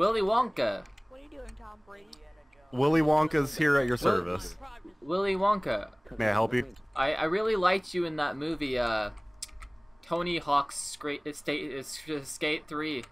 Willy Wonka. What are you doing, Tom Brady? Willy Wonka's here at your service. Willy Wonka. May I help you? I, I really liked you in that movie, uh, Tony Hawk's Skate, Skate, Skate 3.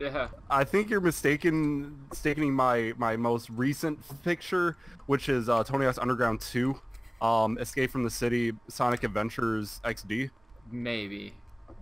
Yeah. I think you're mistaken mistaking my my most recent picture, which is uh, Tony Hawk's Underground 2, um, Escape from the City, Sonic Adventures XD. Maybe.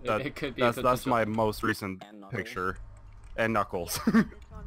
That- it could be. That's that's my most recent picture. And Knuckles.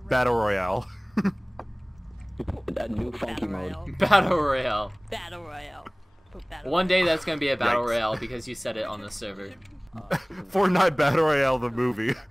Battle Royale. That new funky Battle mode. Royale. Battle Royale. Battle Royale. Battle One day that's gonna be a Battle Yikes. Royale because you said it on the server. Uh, Fortnite Battle Royale the movie.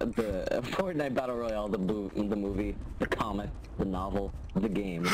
the uh, Fortnite Battle Royale, the, the movie, the comic, the novel, the game.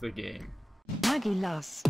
The game. Magelus.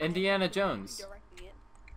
Indiana Jones.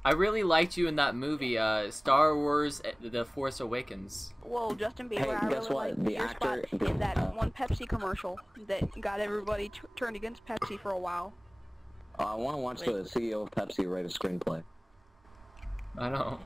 I really liked you in that movie, uh, Star Wars: eh, The Force Awakens. Whoa, Justin Bieber, Hey, I guess really what? like The your actor- spot the- in that uh, one Pepsi commercial that got everybody t- turned against Pepsi for a while. Uh, I want to watch the CEO of Pepsi write a screenplay. I know.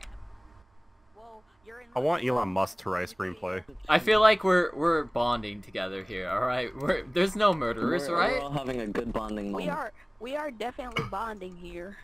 Whoa, you're in I want Elon Musk to write a screenplay. I feel like we're we're bonding together here. All right, we're there's no murderers, we're, right? we're all having a good bonding moment. We are we are definitely bonding here.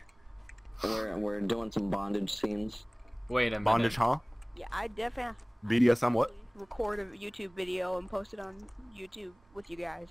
We're, we're doing some bondage scenes. Wait a minute. Bondage, huh? Yeah, I definitely BDSM what? record a YouTube video and post it on YouTube with you guys.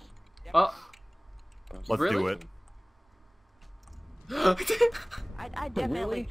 Oh. Let's do it. I, I definitely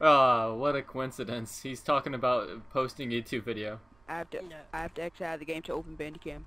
oh, what a coincidence. He's talking about posting YouTube video. I have to No. I have to exit out of the game to open Bandicam.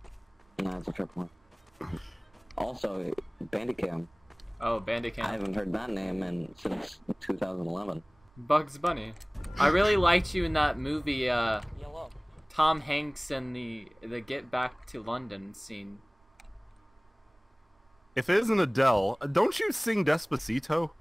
No, that's a fair point. Also, Bandicam. Oh, Bandicam. I haven't heard that name in since 2011. Bugs Bunny. I really liked you in that movie, uh, Yellow. Tom Hanks and the the Get Back to London scene. If it isn't Adele, don't you sing Despacito?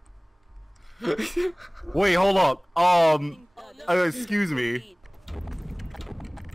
Wait, hold up. Um, uh, excuse me.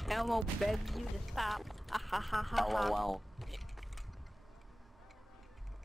Elmo begs you to stop. LOL.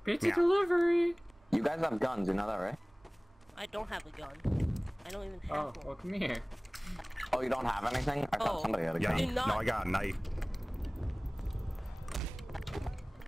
Pizza Yeah. delivery. You guys have guns, you know that, right? I don't have a gun. I don't even have Oh, one. well, come here. Oh, you don't have anything? I thought Oh. somebody had a Yeah, gun. Do not- no, I got a knife.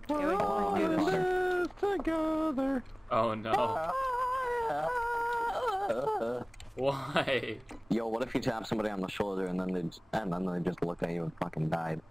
Here we go, we do this. this together. Oh no. Why? Yo, what if you tap somebody on the shoulder and then they j- and then they just look at you and fucking died?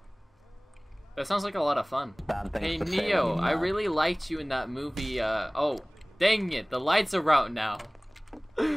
That sounds like a lot of fun. Bad things Hey to Neo, when I really liked you in that movie. Uh oh, dang it, the lights are out now.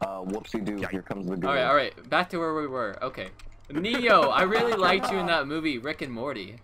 Uh, whoopsie doo, here comes the girl. All right, all right, back to where we were. Okay, Neo, I really liked you in that movie Rick and Morty.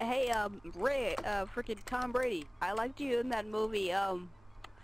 Hey, um, Ray, uh, freaking Tom Brady. I liked you in that movie, um,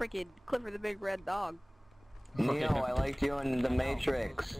freaking Clifford the Big Red Dog. Neo, I liked you in The Matrix.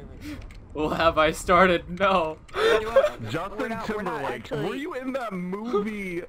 Well, have I started? No. We're Justin not- we're Timberlake, actually- were you in that movie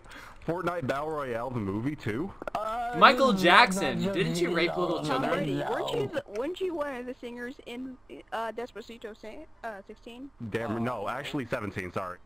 Fortnite Battle Royale, the movie too? Uh, Michael Jackson, didn't you rape Neo. little Tom children? Brady, weren't you, No. the, weren't you one of the singers in, uh, Despacito, uh, 16? Damn, no, actually 17. Sorry,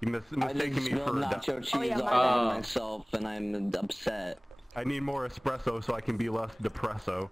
you mis- I mistaken just me spilled for. nacho cheese Oh, yeah, my all bad. over myself, and I'm upset. I need more espresso so I can be less depresso.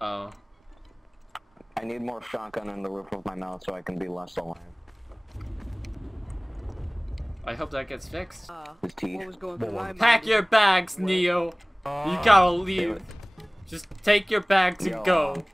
Oh. I need more shotgun in the roof of my mouth so I can be less alive. I hope that gets fixed. Uh, His teeth. what was going through my mind? Pack your bags, Neo. You gotta leave. Just take your bags and go.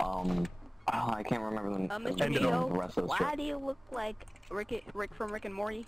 Um, oh, I can't remember the, Uh, the, Mr. the Neo, rest of the why script. do you look like Rick, Rick from Rick and Morty?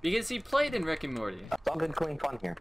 Because he played in Rick and Morty. It's all good, clean fun here.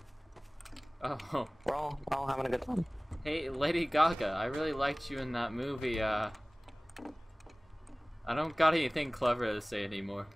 Oh. We're all, we're all having a good time. Hey, Lady Gaga, I really liked you in that movie, uh... I don't got anything clever to say anymore.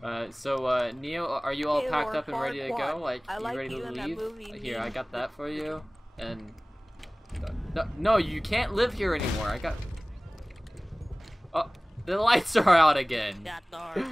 Uh, so, uh, Neo, are you all Hey, packed up and ready to go? Farquaad, Like, I you like ready you to leave? movie, Here, I got that for you. And... No, no, you can't live here anymore. I got... Oh, the lights are out again. Got dark.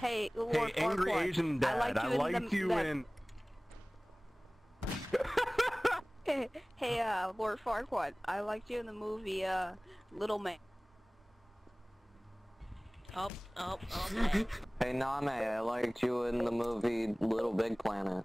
Hey, Lord Hey, angry Farquaad, Asian dad, I I liked liked you you in in. hey, uh, Lord Farquaad, I liked you in the movie, uh, Little Man. Oh, oh, okay. Hey Name, I liked you in the movie Little Big Planet.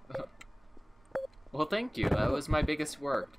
Well, thank you. That was my biggest work.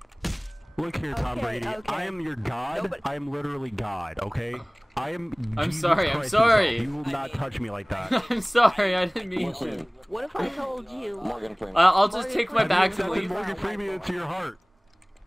Look here, Tom Okay, Brady. okay. I am your god. Nobody- I am literally God. Okay. I am. I'm Jesus sorry, I'm sorry. himself. You will not touch me like that. I'm sorry, I didn't mean to. What if I told you? Morgan Freeman. Uh, I'll just Morgan take my Freeman. bags and leave. Morgan Freeman into your heart.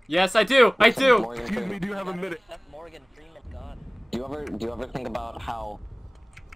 Yes, I do. I do. Excuse me. Do you have a minute? Morgan Freeman, God. Do you ever do you ever think about how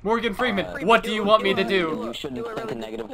Morgan Freeman, Uh, what do you want me to do? You shouldn't think a negative-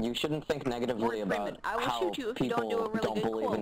you shouldn't think negatively about Freeman, I will how shoot you if you don't do a people really don't good believe in quote.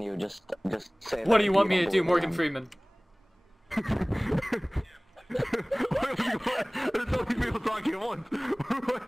You. Just just say. What do you want me to don't do, believe Morgan in Freeman? There's so many people talking at once.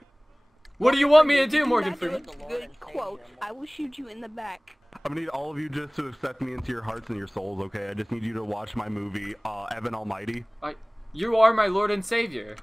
What do you want me to do, Morgan not do a Freeman? Good quote. I will shoot you in the back. I'm gonna need all of you just to accept me into your hearts and your souls, okay? I just need you to watch my movie, uh, Evan Almighty. I, you are my Lord and Savior.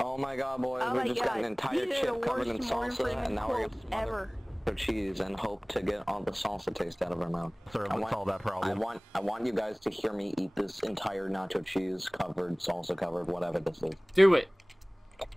Oh my God, boys! Oh we my just got an entire these chip covered in salsa, and now we're gonna ever. For cheese and hope to get all the salsa taste out of our mouth. Sir, I want- solve that problem. I problem. want I want you guys to hear me eat this entire nacho cheese covered, salsa covered, whatever this is. Do it.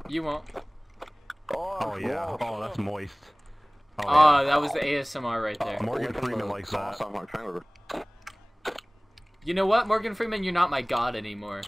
You won't. Oh yeah. Oh, that's moist. Oh, Ah, that was the ASMR right there. Morgan Look at Freeman the likes sauce that. on my finger. You know what, Morgan Freeman? You're not my god anymore.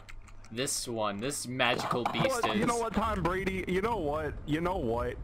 This one, this magical beast What? is. You know what, Tom Brady? You know what? You know what?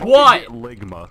What? Ligma.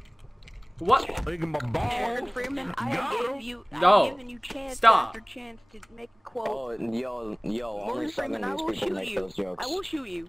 What? Ligma Morgan ball. Freeman, I Got have you, No. I've given you chance Stop. after chance to make a quote. Oh, yo, yo, only Morgan seven Freeman, I of will people shoot make you. those jokes. I will shoot you.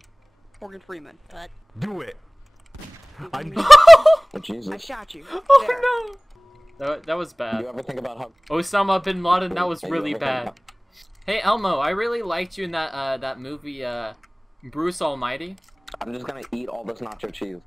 Morgan Freeman. But Do it. I'm. Oh, I Jesus. shot you. Oh There. no! That, that was bad. you ever think about how? Osama bin Laden, that was really bad. Hey Elmo, I really liked you in that uh that movie uh Bruce Almighty. I'm just gonna eat all this nacho cheese.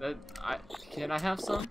That I can I have some?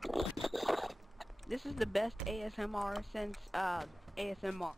This is the best ASMR since uh ASMR.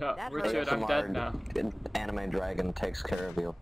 Yeah, That Richard. I'm dead now. ASMR, Anime Dragon takes care of you.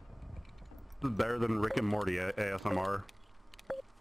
Better than Rick and Morty ASMR.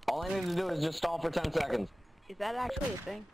All I need to do is just stall for 10 seconds. Is that actually a thing?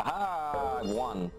Aha! I've won.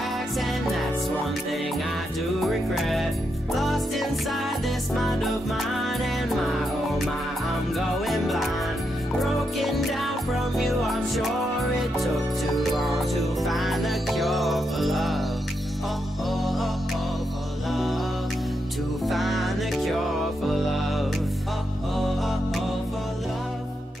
Thing I do regret. Lost inside this mind of mine, and my oh my, I'm going blind. Broken down from you, I'm sure it took too long to find the cure for love. Oh, oh, oh, oh, for love. To find the cure for love. Oh, oh, oh, oh, for love.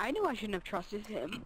I knew I shouldn't have trusted him.